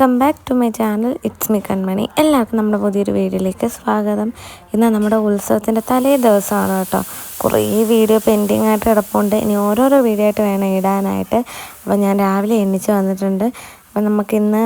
Welcome back to my channel it's me Kanmani എല്ലാവർക്കും നമ്മുടെ പുതിയൊരു വീഡിയോയിലേക്ക് സ്വാഗതം. ഇന്ന് നമ്മുടെ ഉത്സവത്തിന്റെ തലേ ദിവസമാണ് കേട്ടോ. കുറേ വീഡിയോ പെൻഡിങ് ആയിട്ട് കിടപ്പുണ്ട്. ഇനി ഓരോരോ വീഡിയോ ആയിട്ട് വേണം ഇടാനായിട്ട്. അപ്പോൾ ഞാൻ രാവിലെ എണ്ണിച്ച് വന്നിട്ടുണ്ട്. അപ്പം നമുക്കിന്ന്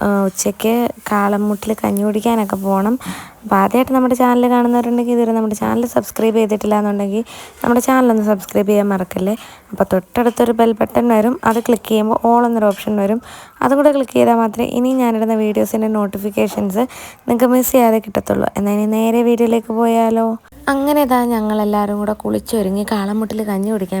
ഉച്ചയ്ക്ക് കാളമുട്ടിൽ കഞ്ഞി കുടിക്കാനൊക്കെ പോകണം. അപ്പോൾ ആദ്യമായിട്ട് നമ്മുടെ ചാനൽ കാണുന്നവരുണ്ടെങ്കിൽ ഇതുവരെ നമ്മുടെ ചാനൽ സബ്സ്ക്രൈബ് ചെയ്തിട്ടില്ല എന്നുണ്ടെങ്കിൽ നമ്മുടെ ചാനലൊന്ന് സബ്സ്ക്രൈബ് ചെയ്യാൻ മറക്കല്ലേ? അപ്പോൾ തൊട്ടടുത്തൊരു ബെൽ ബട്ടൺ വരും. അത് ക്ലിക്ക് ചെയ്യുമ്പോൾ ഓൾ എന്നൊരു ഓപ്ഷൻ വരും. അതും കൂടെ ക്ലിക്ക് ചെയ്താൽ മാത്രമേ ഇനി ഞാനിടുന്ന വീഡിയോസിന്റെ നോട്ടിഫിക്കേഷൻസ് നിങ്ങൾക്ക് മിസ് ചെയ്യാതെ കിട്ടത്തുള്ളൂ. എന്നാൽ ഇനി നേരെ വീഡിയോയിലേക്ക് പോയാലോ? അങ്ങനെ ഇതാ ഞങ്ങളെല്ലാവരും കൂടെ കുളിച്ചൊരുങ്ങി കാളമുട്ടിൽ കഞ്ഞി കുടിക്കാൻ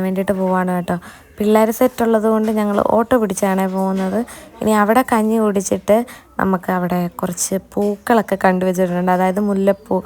വേണ്ടിയിട്ട് പോവാണ് കേട്ടോ. പിള്ളേർ സെറ്റ് ഉള്ളത് കൊണ്ട് ഞങ്ങൾ ഓട്ടോ പിടിച്ചാണ് പോകുന്നത്. ഇനി അവിടെ കഞ്ഞി കുടിച്ചിട്ട് നമുക്ക് അവിടെ കുറച്ച് പൂക്കളൊക്കെ കണ്ടുവച്ചിട്ടുണ്ട്. അതായത് മുല്ലപ്പൂ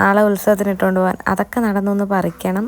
നാളെ ഉത്സവത്തിന് ഇട്ടുകൊണ്ട് പോകാൻ അതൊക്കെ നടന്നൊന്ന് പറിക്കണം.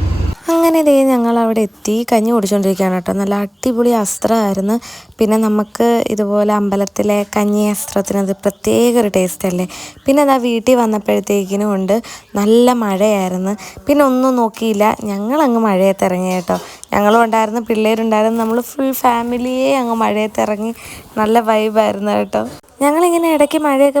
അങ്ങനെ ദേ ഞങ്ങൾ അവിടെ എത്തി കഞ്ഞി കുടിച്ചുകൊണ്ടിരിക്കുകയാണ് കേട്ടോ. നല്ല അടിപൊളി അസ്ത്രമായിരുന്നു. പിന്നെ നമുക്ക് ഇതുപോലെ അമ്പലത്തിലെ കഞ്ഞി അസ്ത്രത്തിനത് പ്രത്യേക ഒരു ടേസ്റ്റ് അല്ലേ? പിന്നെ അതാ വീട്ടിൽ വന്നപ്പോഴത്തേക്കിനും ഉണ്ട്. നല്ല മഴയായിരുന്നു. പിന്നെ ഒന്നും നോക്കിയില്ല. ഞങ്ങളങ്ങ് മഴയത്ത് ഇറങ്ങി കേട്ടോ. ഞങ്ങളും ഉണ്ടായിരുന്നു പിള്ളേരുണ്ടായിരുന്നു. നമ്മൾ ഫുൾ ഫാമിലിയെ അങ്ങ് മഴയത്ത് ഇറങ്ങി നല്ല വൈബായിരുന്നു കേട്ടോ. ഞങ്ങളിങ്ങനെ ഇടയ്ക്ക് മഴയൊക്കെ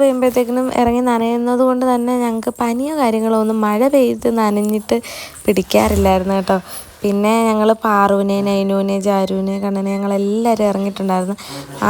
പെയ്യുമ്പോഴത്തേക്കിനും ഇറങ്ങി നനയുന്നത് കൊണ്ട് തന്നെ ഞങ്ങൾക്ക് പനിയോ കാര്യങ്ങളോ ഒന്നും മഴ പെയ്ത് നനഞ്ഞിട്ട് പിടിക്കാറില്ലായിരുന്നു കേട്ടോ. പിന്നെ ഞങ്ങൾ പാറുവിനെ നൈനുവിനെ ജാരുവിനെ കണ്ണനെ ഞങ്ങളെല്ലാവരും ഇറങ്ങിയിട്ടുണ്ടായിരുന്നു.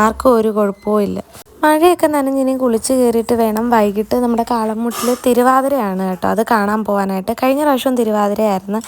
ആർക്കും ഒരു കുഴപ്പവും ഇല്ല. മഴയൊക്കെ നനഞ്ഞിനി കുളിച്ച് കയറിയിട്ട് വേണം വൈകിട്ട് നമ്മുടെ കാളമുട്ടിൽ തിരുവാതിരയാണ് കേട്ടോ. അത് കാണാൻ പോകാനായിട്ട് കഴിഞ്ഞ പ്രാവശ്യവും തിരുവാതിരയായിരുന്നു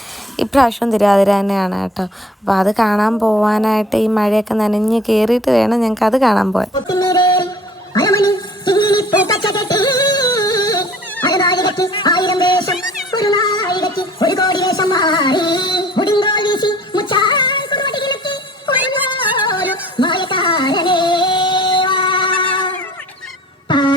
ഇപ്രാവശ്യവും തിരുവാതിര തന്നെയാണ് കേട്ടോ. അപ്പോൾ അത് കാണാൻ പോകാനായിട്ട് ഈ മഴയൊക്കെ നനഞ്ഞ് കയറിയിട്ട് വേണം ഞങ്ങൾക്ക് അത് കാണാൻ പോകാൻ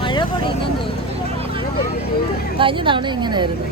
മഴ പൊടിയുന്നു കഴിഞ്ഞ തവണ ഇങ്ങനെയായിരുന്നു.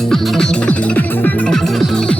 Thank you.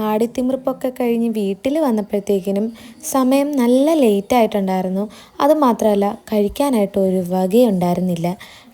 ആടിത്തിമിർപ്പൊക്കെ കഴിഞ്ഞ് വീട്ടിൽ വന്നപ്പോഴത്തേക്കിനും സമയം നല്ല ലേറ്റ് ആയിട്ടുണ്ടായിരുന്നു. അതുമാത്രമല്ല കഴിക്കാനായിട്ട് ഒരു വകയുണ്ടായിരുന്നില്ല.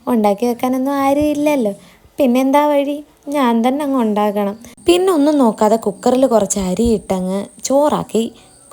ഉണ്ടാക്കി വെക്കാനൊന്നും ആരും ഇല്ലല്ലോ പിന്നെന്താ വഴി? ഞാൻ തന്നെ അങ്ങ് ഉണ്ടാക്കണം. പിന്നെ ഒന്നും നോക്കാതെ കുക്കറിൽ കുറച്ച് അരി ഇട്ടങ്ങ് ചോറാക്കി.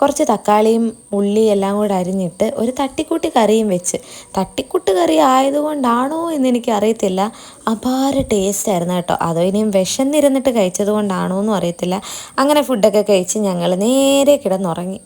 കുറച്ച് തക്കാളിയും ഉള്ളി എല്ലാം കൂടെ അരിഞ്ഞിട്ട് ഒരു തട്ടിക്കൂട്ടി കറിയും വെച്ച്. തട്ടിക്കൂട്ട് കറി ആയതുകൊണ്ടാണോ എന്ന് എനിക്ക് അറിയത്തില്ല അപാര ടേസ്റ്റ് ആയിരുന്നു കേട്ടോ. അതോ ഇനിയും വിശന്നിരുന്നിട്ട് കഴിച്ചത് കൊണ്ടാണോ എന്നും അറിയത്തില്ല. അങ്ങനെ ഫുഡൊക്കെ കഴിച്ച് ഞങ്ങൾ നേരെ കിടന്നുറങ്ങി.